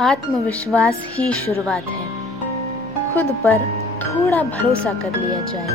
आत्मविश्वास ही शुरुआत है। खुद पर थोड़ा भरोसा कर लिया जाए,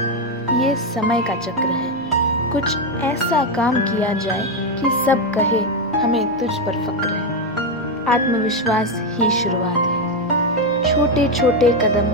ये समय का चक्र है। कुछ ऐसा काम किया जाए कि सब कहे, हमें तुझ पर फक्र है। आत्मविश्वास ही शुरुआत है। छोटे छोटे कदम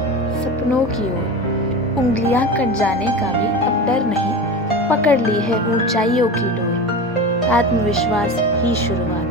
सपनों की ओर, उंगलियाँ कट जाने का भी अब डर नहीं, पकड़ ली है ऊंचाइयों की डोर। आत्मविश्वास ही शुरुआत।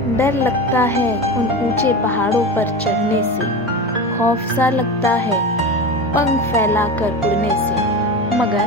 डर लगता है उन ऊँचे पहाड़ों पर चढ़ने से। खौफ सा लगता है पंख फैलाकर उड़ने से। मगर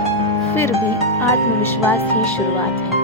फिर भी आत्मविश्वास ही शुरुआत है।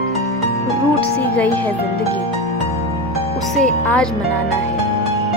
रूट सी गई है ज़िंदगी। उसे आज मनाना है।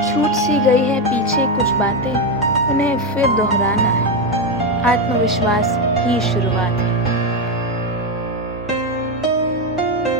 छूट सी गई है पीछे कुछ बातें। उन्हें फिर दोहराना है। आत्मविश्वास ही शुरुआत है।